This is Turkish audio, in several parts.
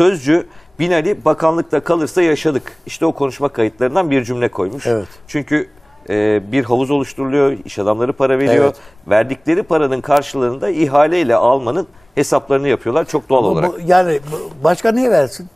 Sözcü Binali bakanlıkta kalırsa yaşadık. İşte o konuşma kayıtlarından bir cümle koymuş. Evet. Çünkü e, bir havuz oluşturuluyor, iş adamları para veriyor. Evet. Verdikleri paranın karşılığında ihaleyle almanın hesaplarını yapıyorlar çok doğal Bu- olarak. bu- yani başka niye versin?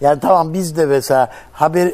Yani tamam biz de mesela haber,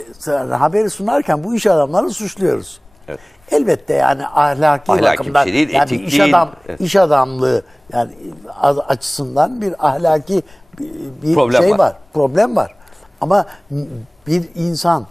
haberi sunarken bu iş adamlarını suçluyoruz. Evet. Elbette yani ahlaki, Ahlaki bir bakımdan şey değil, yani etik bir iş değil. adam Evet. iş adamlığı yani açısından bir ahlaki bir, bir Problem şey var. var. Problem var. Ama bir insan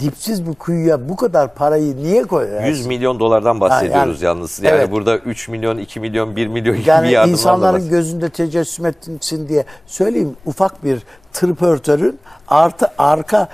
dipsiz bir kuyuya bu kadar parayı niye koyuyor? 100 milyon dolardan bahsediyoruz yani- yalnız. Yani Evet. burada 3 milyon, 2 milyon, 1 milyon Yani yardımlarla insanların bahsediyoruz. gözünde tecessüm etsin diye söyleyeyim ufak bir tırpörtörün artı arka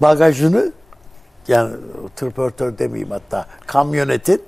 bagajını yani tırpörtör demeyeyim hatta kamyonetin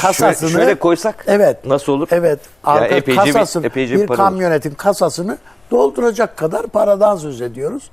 kasasını şöyle koysak evet nasıl olur? Evet. Arka epeyce bir- kasasını, epeyce bir, bir para olur. kamyonetin kasasını dolduracak kadar paradan söz ediyoruz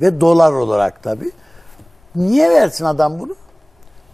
ve dolar olarak tabii. Niye versin adam bunu?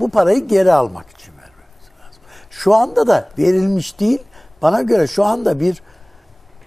Bu parayı geri almak için vermesi lazım. Şu anda da verilmiş değil. Bana göre şu anda bir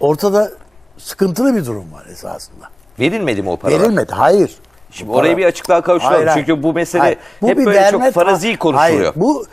ortada sıkıntılı bir durum var esasında. Verilmedi mi o paralar? Verilmedi. Hayır. Şimdi para- bir açıklığa kavuşturalım. Hayır, hayır. Çünkü bu mesele Hayır. Bu hep böyle çok farazi konuşuluyor. Hayır, bu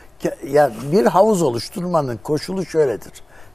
ya bir havuz oluşturmanın koşulu şöyledir.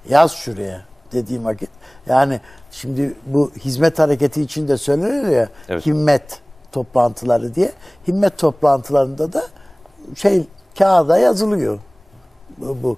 Yaz şuraya dediğim vakit. Yani şimdi bu hizmet hareketi içinde söylenir ya Evet. himmet toplantıları diye. Himmet toplantılarında da şey kağıda yazılıyor. Bu, bu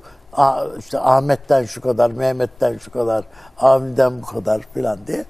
işte Ahmet'ten şu kadar, Mehmet'ten şu kadar, Avni'den bu kadar filan diye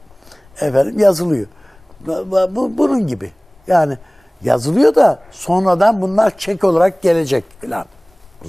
efendim yazılıyor. Bu- bu- bunun gibi. Yani yazılıyor da sonradan bunlar çek olarak gelecek filan.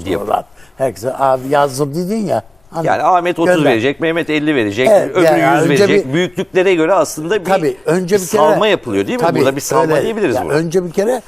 Sonradan. Herkese abi yazdım dedin ya. hani Yani Ahmet 30 gönder. verecek, Mehmet 50 verecek, Evet, öbürü yani 100 önce verecek. bir- Büyüklüklere göre aslında bir, Tabii önce bir bir kere salma yapılıyor değil mi? Tabii, Burada bir salma öyle. diyebiliriz Ya buna. Önce bir kere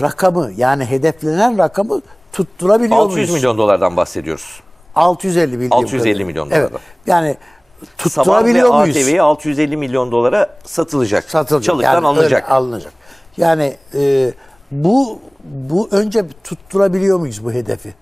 rakamı yani hedeflenen rakamı tutturabiliyor 600 muyuz? milyon dolardan bahsediyoruz. 650 bildiğim 650 kadarıyla. milyon Evet. dolar. Yani Sabah ve tutturabiliyor muyuz? ATV'ye 650 milyon dolara satılacak. Satılacak. Çalıktan Yani alınacak. alınacak. Yani e, bu bu önce tutturabiliyor muyuz bu hedefi?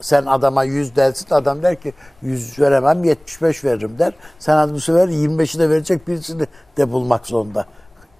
Sen adama 100 dersin adam der ki 100 veremem 75 veririm der. Sen bu sefer 25'i de verecek birisini de bulmak zorunda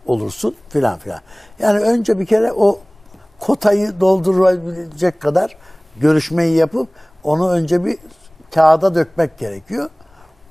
olursun filan filan. Yani önce bir kere o kotayı doldurabilecek kadar görüşmeyi yapıp onu önce bir kağıda dökmek gerekiyor.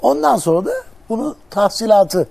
Ondan sonra da bunu tahsilatı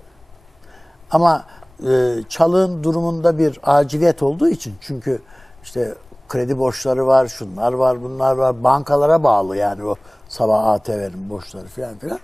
ama e, çalığın durumunda bir aciliyet olduğu için çünkü işte kredi borçları var, şunlar var, bunlar var. Bankalara bağlı yani o sabah ATV'nin borçları falan filan.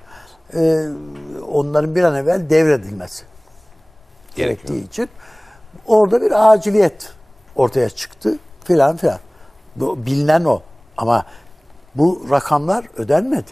E, onların bir an evvel devredilmesi gerektiği için orada bir aciliyet ortaya çıktı filan filan. Bu bilinen o. Ama bu rakamlar ödenmedi.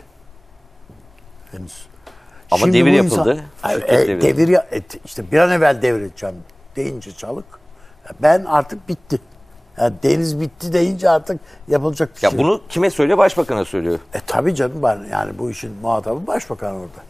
Henüz. Ama Şimdi devir yapıldı. Ay, Şirket e, devir ya- e, işte bir an evvel devredeceğim deyince çalık. ya Ben artık bitti. Ya deniz bitti deyince artık yapılacak bir Ya şey. bunu kime söylüyor? Başbakan'a söylüyor. E tabii canım ben yani bu işin muhatabı başbakan orada.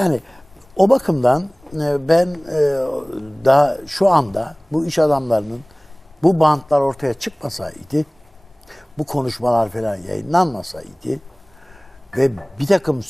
Yani o bakımdan e, ben e, daha şu anda bu iş adamlarının bu bantlar ortaya çıkmasaydı, bu konuşmalar falan yayınlanmasaydı ve bir takım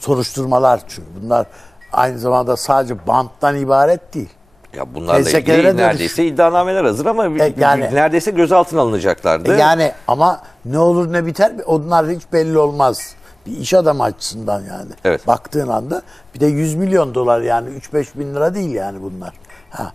soruşturmalar çünkü bunlar aynı zamanda sadece banttan ibaret değil. Ya bunlarla ilgili dönüş- neredeyse iddianameler hazır ama E, yani- neredeyse gözaltına alınacaklardı. E Yani ama ne olur ne biter onlar hiç belli olmaz. Bir iş adamı açısından yani. Evet. Baktığın anda bir de 100 milyon dolar yani 3-5 bin lira değil yani bunlar. Ha,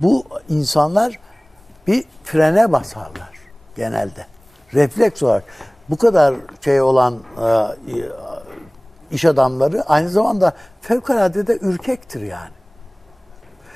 bu insanlar bir frene basarlar genelde. Refleks olarak. Bu kadar şey olan e, iş adamları aynı zamanda fevkalade de ürkektir yani.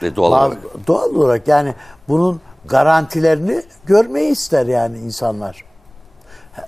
Ve doğal Bazı- olarak. doğal olarak yani bunun garantilerini görmeyi ister yani insanlar.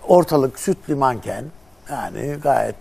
Ortalık süt limanken yani gayet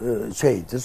e, şeydir.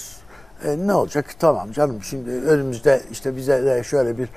E, ne olacak? Tamam canım şimdi önümüzde işte bize de şöyle bir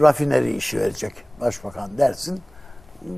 rafineri işi verecek başbakan dersin.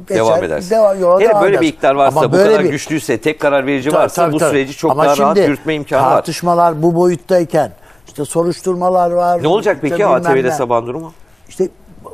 Geçer, devam edersin. deva- yola Hele devam böyle bir edersin. iktidar varsa, Ama bu böyle kadar bir- güçlüyse, tek karar verici Tabii, varsa tabii, bu tabii. süreci çok Ama daha rahat yürütme imkanı var. Tartışmalar bu boyuttayken işte soruşturmalar var. Ne olacak işte peki ATV'de ne. sabahın durumu? İşte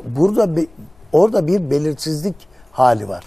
burada bir, orada bir belirsizlik hali var.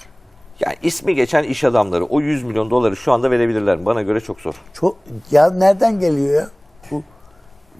Yani ismi geçen iş adamları o 100 milyon doları şu anda verebilirler mi? Bana göre çok zor. Çok ya nereden geliyor ya? Bu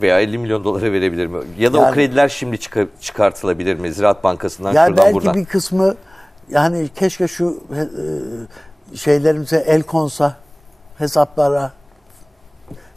Veya 50 milyon dolara verebilir mi? Ya da o Yani- krediler şimdi çıkar- çıkartılabilir mi? Ziraat Bankası'ndan Ya şuradan belki buradan bir kısmı yani keşke şu e, şeylerimize el konsa hesaplara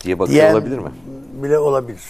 diye bakıyor diyen olabilir mi? bile olabilir.